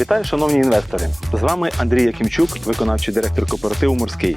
Вітаю, шановні інвестори! З вами Андрій Якимчук, виконавчий директор кооперативу Морський.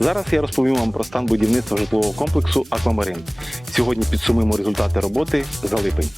Зараз я розповім вам про стан будівництва житлового комплексу Аквамарин. Сьогодні підсумуємо результати роботи за липень.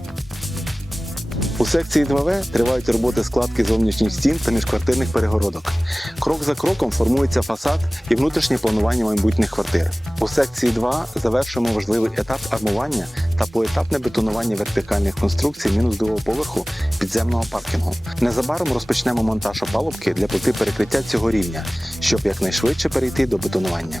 Секції 2В тривають роботи складки зовнішніх стін та міжквартирних перегородок. Крок за кроком формується фасад і внутрішнє планування майбутніх квартир. У секції 2 завершуємо важливий етап армування та поетапне бетонування вертикальних конструкцій мінус другого поверху підземного паркінгу. Незабаром розпочнемо монтаж опалубки для плити перекриття цього рівня, щоб якнайшвидше перейти до бетонування.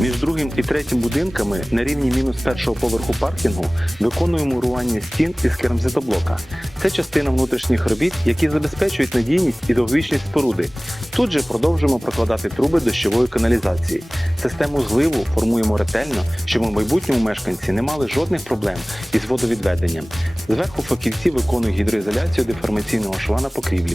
Між другим і третім будинками на рівні мінус першого поверху паркінгу виконуємо мурування стін із керамзитоблока. Це частина внутрішніх робіт, які забезпечують надійність і довговічність споруди. Тут же продовжуємо прокладати труби дощової каналізації. Систему зливу формуємо ретельно, щоб у майбутньому мешканці не мали жодних проблем із водовідведенням. Зверху фахівці виконують гідроізоляцію деформаційного шва на покрівлі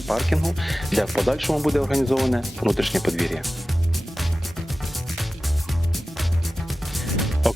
паркінгу, де в подальшому буде організоване внутрішнє подвір'я.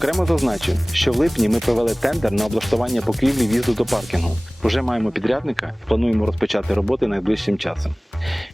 Окремо зазначу, що в липні ми провели тендер на облаштування покрівлі в'їзду до паркінгу. Уже маємо підрядника плануємо розпочати роботи найближчим часом.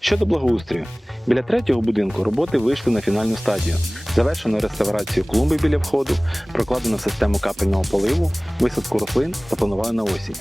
Щодо благоустрою, біля третього будинку роботи вийшли на фінальну стадію. Завершено реставрацію клумби біля входу, прокладено систему капельного поливу, висадку рослин та планували на осінь.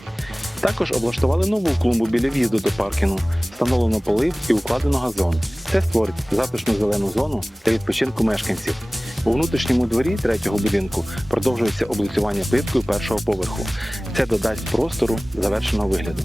Також облаштували нову клумбу біля в'їзду до паркінгу, встановлено полив і укладено газон. Це створить затишну зелену зону для відпочинку мешканців. У внутрішньому дворі третього будинку продовжується облицювання плиткою першого поверху. Це додасть простору завершеного вигляду.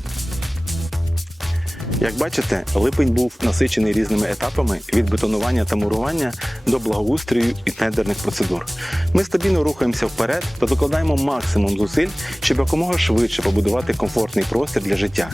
Як бачите, липень був насичений різними етапами від бетонування та мурування до благоустрою і тендерних процедур. Ми стабільно рухаємося вперед та докладаємо максимум зусиль, щоб якомога швидше побудувати комфортний простір для життя.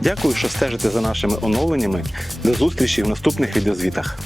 Дякую, що стежите за нашими оновленнями. До зустрічі в наступних відеозвітах.